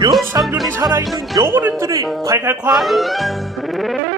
묘상균이 살아있는 요거를들을 콸콸콸.